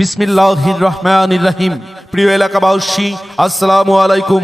বিসমিল্লাহির রহমানির রহিম। প্রিয় এলাকাবাসী, আসসালামু আলাইকুম।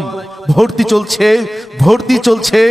ভর্তি চলছে ভর্তি চলছে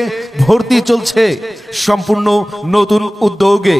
ভর্তি চলছে। সম্পূর্ণ নতুন উদ্যোগে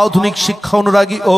আধুনিক শিক্ষা অনুরাগী ও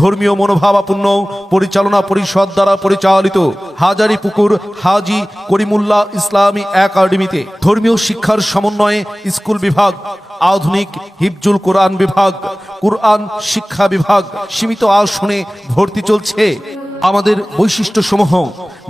ধর্মীয় মনোভাবাপূর্ণ পরিচালনা পরিষদ দ্বারা পরিচালিত হাজারি পুকুর হাজি করিমুল্লাহ ইসলামী একাডেমিতে ধর্মীয় শিক্ষার সমন্বয়ে স্কুল বিভাগ, আধুনিক হিফজুল কোরআন বিভাগ, কোরআন শিক্ষা বিভাগ সীমিত আসনে ভর্তি চলছে। আমাদের বৈশিষ্ট্যসমূহ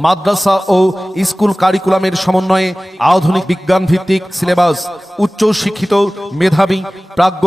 মাদ্রাসা ও স্কুল কারিকুলামের সমন্বয়ে আধুনিক বিজ্ঞান ভিত্তিক সিলেবাস, উচ্চ শিক্ষিত মেধাবী, প্রাজ্ঞ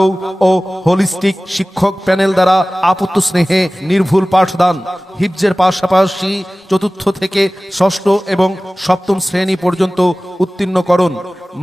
ও হোলিস্টিক শিক্ষক প্যানেল দ্বারা আপত্ত স্নেহে নির্ভুল পাঠদান। হিফজের পাশাপাশি চতুর্থ থেকে ষষ্ঠ এবং সপ্তম শ্রেণি পর্যন্ত উত্তীর্ণকরণ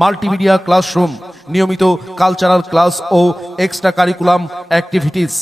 মাল্টিমিডিয়া ক্লাসরুম নিয়মিত কালচারাল ক্লাস ও এক্সট্রা কারিকুলাম অ্যাক্টিভিটিস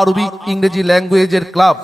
আরবি, ইংরেজি ল্যাঙ্গুয়েজের ক্লাব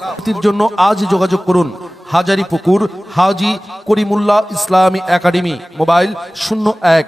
জন্য আজ যোগাযোগ করুন। হাজারি পুকুর হাজি করিমুল্লাহ ইসলামী একাডেমি, মোবাইল শূন্য এক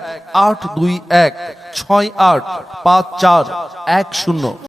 আট দুই এক ছয় আট পাঁচ চার এক শূন্য।